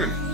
Hmm.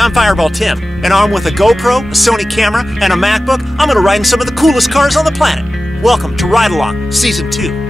I'm Fireball Tim, and armed with a GoPro, a Sony camera, and a MacBook, I'm gonna ride in some of the coolest cars on the planet. Welcome to Ride Along Season 2.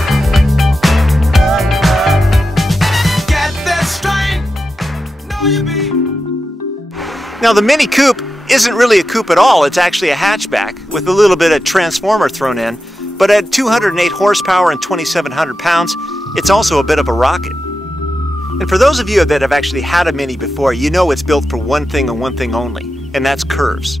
Now, the Mini Coupe isn't really a coupe at all. It's actually a hatchback with a little bit of transformer thrown in. But at 208 horsepower and 2,700 pounds, it's also a bit of a rocket. And for those of you that have actually had a Mini before, you know it's built for one thing and one thing only, and that's curves.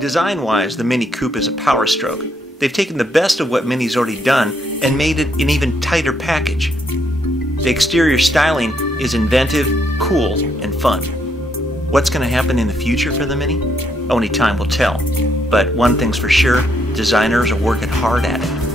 Design wise, the Mini Coupe is a power stroke. They've taken the best of what Mini's already done and made it an even tighter package. The exterior styling is inventive, cool, and fun. What's going to happen in the future for the Mini? Only time will tell. But one thing's for sure designers are working hard at it.